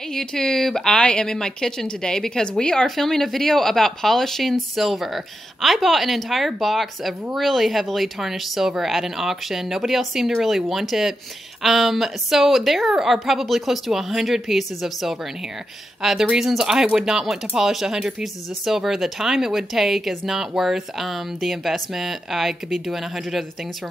Hey YouTube, I am in my kitchen today because we are filming a video about polishing silver. I bought an entire box of really heavily tarnished silver at an auction. Nobody else seemed to really want it. Um, so there are probably close to 100 pieces of silver in here. Uh, the reasons I would not want to polish 100 pieces of silver, the time it would take is not worth um, the investment. I could be doing 100 other things for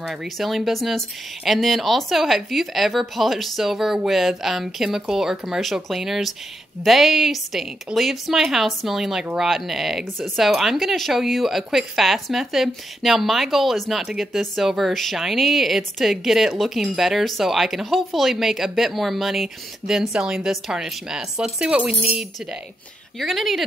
my reselling business. And then also, if you've ever polished silver with um, chemical or commercial cleaning, cleaners, they stink. Leaves my house smelling like rotten eggs. So I'm going to show you a quick fast method. Now my goal is not to get this silver shiny, it's to get it looking better so I can hopefully make a bit more money than selling this tarnished mess. Let's see what we need today. You're going to need a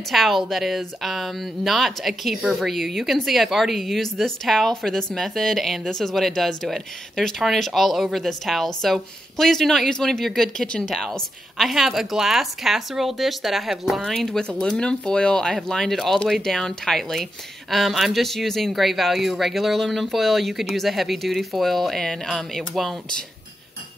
towel that is um, not a keeper for you. You can see I've already used this towel for this method, and this is what it does to it. There's tarnish all over this towel, so please do not use one of your good kitchen towels. I have a glass casserole dish that I have lined with aluminum foil. I have lined it all the way down tightly. Um, I'm just using great value regular aluminum foil. You could use a heavy duty foil, and um, it won't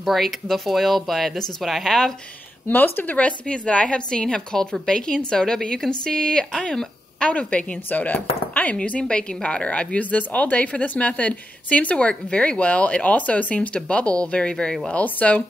break the foil, but this is what I have. Most of the recipes that I have seen have called for baking soda, but you can see I am out of baking soda. I am using baking powder. I've used this all day for this method. Seems to work very well. It also seems to bubble very, very well. So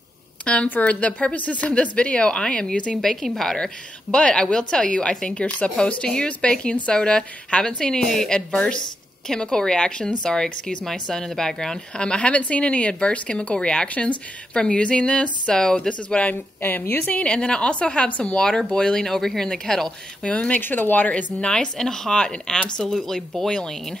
um, for the purposes of this video, I am using baking powder. But I will tell you, I think you're supposed to use baking soda. Haven't seen any adverse chemical reactions. Sorry, excuse my son in the background. Um, I haven't seen any adverse chemical reactions from using this, so this is what I am using. And then I also have some water boiling over here in the kettle. We want to make sure the water is nice and hot and absolutely boiling.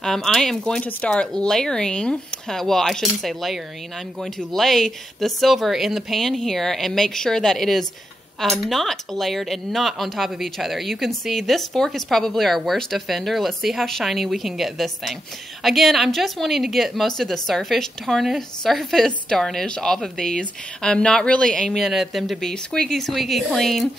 Um, I am going to start layering, uh, well, I shouldn't say layering. I'm going to lay the silver in the pan here and make sure that it is um, not layered and not on top of each other. You can see this fork is probably our worst offender. Let's see how shiny we can get this thing. Again, I'm just wanting to get most of the surface tarnish, surface tarnish off of these. I'm not really aiming at them to be squeaky, squeaky clean,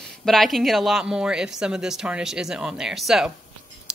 but I can get a lot more if some of this tarnish isn't on there. So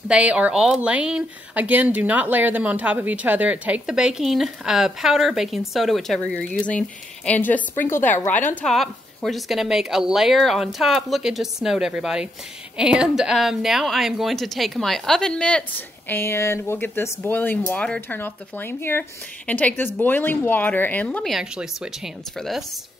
they are all laying. Again, do not layer them on top of each other. Take the baking uh, powder, baking soda, whichever you're using, and just sprinkle that right on top. We're just going to make a layer on top. Look, it just snowed, everybody. And um, now I am going to take my oven mitt and we'll get this boiling water, turn off the flame here, and take this boiling water, and let me actually switch hands for this.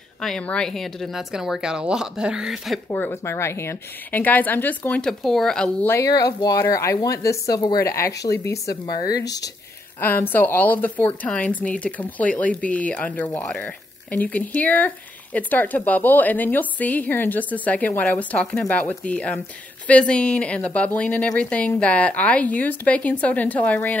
I am right-handed and that's going to work out a lot better if I pour it with my right hand. And guys, I'm just going to pour a layer of water. I want this silverware to actually be submerged. Um, so all of the fork tines need to completely be underwater. And you can hear it start to bubble. And then you'll see here in just a second what I was talking about with the um, fizzing and the bubbling and everything that I used baking soda until I ran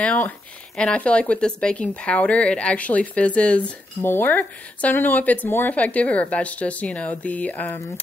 out. And I feel like with this baking powder, it actually fizzes more. So I don't know if it's more effective or if that's just, you know, the um,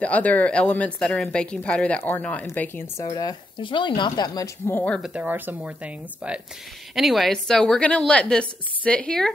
the other elements that are in baking powder that are not in baking soda. There's really not that much more, but there are some more things. But anyway, so we're going to let this sit here.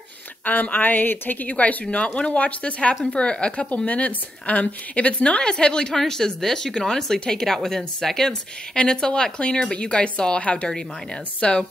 Um, I take it you guys do not want to watch this happen for a couple minutes. Um, if it's not as heavily tarnished as this, you can honestly take it out within seconds and it's a lot cleaner, but you guys saw how dirty mine is. So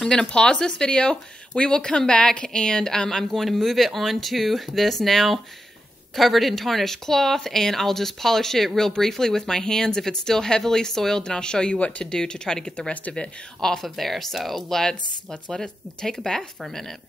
I'm going to pause this video. We will come back and um, I'm going to move it onto this now covered in tarnished cloth and I'll just polish it real briefly with my hands. If it's still heavily soiled, then I'll show you what to do to try to get the rest of it off of there. So let's, let's let it take a bath for a minute.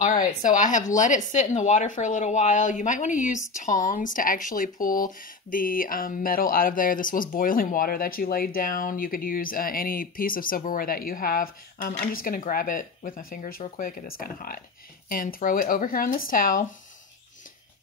All right, so I have let it sit in the water for a little while. You might want to use tongs to actually pull the um, metal out of there. This was boiling water that you laid down. You could use uh, any piece of silverware that you have. Um, I'm just going to grab it with my fingers real quick. It is kind of hot. And throw it over here on this towel.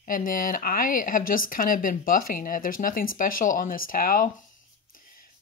And then I have just kind of been buffing it. There's nothing special on this towel.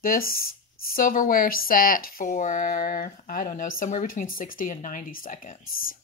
This silverware sat for, I don't know, somewhere between 60 and 90 seconds.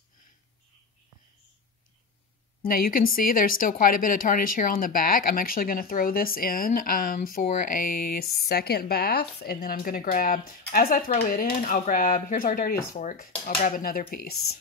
Now you can see there's still quite a bit of tarnish here on the back. I'm actually going to throw this in um, for a second bath and then I'm going to grab, as I throw it in, I'll grab, here's our dirtiest fork, I'll grab another piece.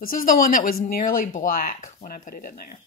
This is the one that was nearly black when I put it in there.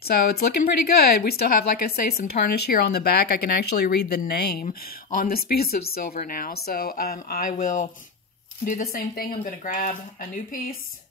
So it's looking pretty good. We still have, like I say, some tarnish here on the back. I can actually read the name on this piece of silver now. So um, I will do the same thing. I'm going to grab a new piece.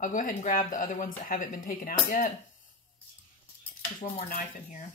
I'll go ahead and grab the other ones that haven't been taken out yet. There's one more knife in here.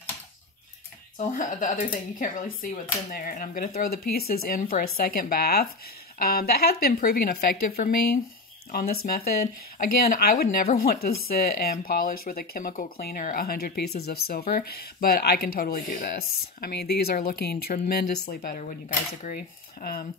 The other thing, you can't really see what's in there. And I'm going to throw the pieces in for a second bath. Um, that has been proving effective for me on this method. Again, I would never want to sit and polish with a chemical cleaner 100 pieces of silver, but I can totally do this. I mean, these are looking tremendously better, would you guys agree? Um,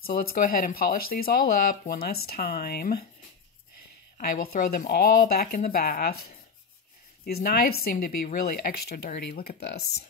so let's go ahead and polish these all up one last time. I will throw them all back in the bath. These knives seem to be really extra dirty. Look at this.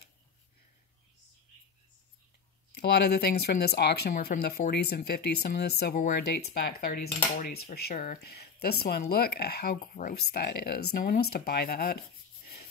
A lot of the things from this auction were from the 40s and 50s. Some of the silverware dates back 30s and 40s for sure. This one, look at how gross that is. No one wants to buy that.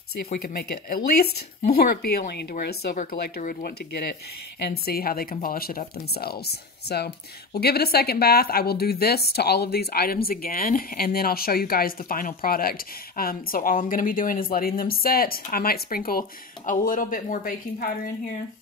See if we can make it at least more appealing to where a silver collector would want to get it and see how they can polish it up themselves. So we'll give it a second bath. I will do this to all of these items again, and then I'll show you guys the final product. Um, so all I'm going to be doing is letting them set. I might sprinkle a little bit more baking powder in here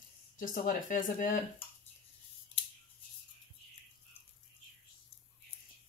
just to let it fizz a bit.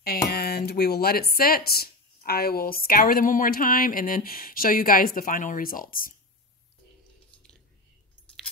And we will let it sit. I will scour them one more time and then show you guys the final results.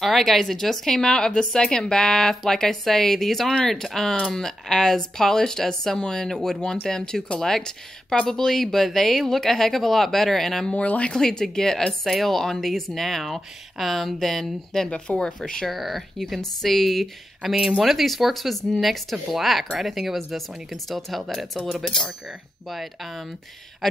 All right, guys, it just came out of the second bath. Like I say, these aren't um, as polished as someone would want them to collect, probably, but they look a heck of a lot better, and I'm more likely to get a sale on these now um, than, than before, for sure. You can see, I mean, one of these forks was next to black, right? I think it was this one. You can still tell that it's a little bit darker, but um, a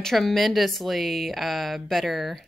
tremendously uh, better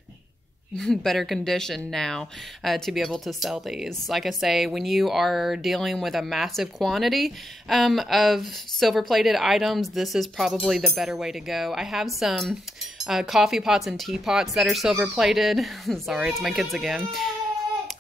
better condition now uh, to be able to sell these. Like I say, when you are dealing with a massive quantity um, of silver plated items, this is probably the better way to go. I have some uh, coffee pots and teapots that are silver plated. Sorry, it's my kids again.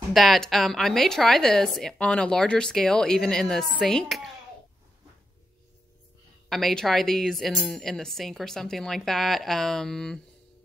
That um, I may try this on a larger scale, even in the sink. I may try these in in the sink or something like that. Um,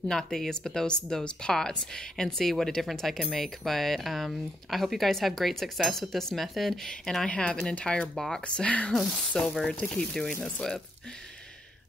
not these, but those those pots and see what a difference I can make. But um, I hope you guys have great success with this method. And I have an entire box of silver to keep doing this with.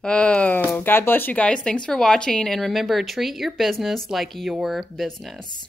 Oh, God bless you guys. Thanks for watching. And remember, treat your business like your business.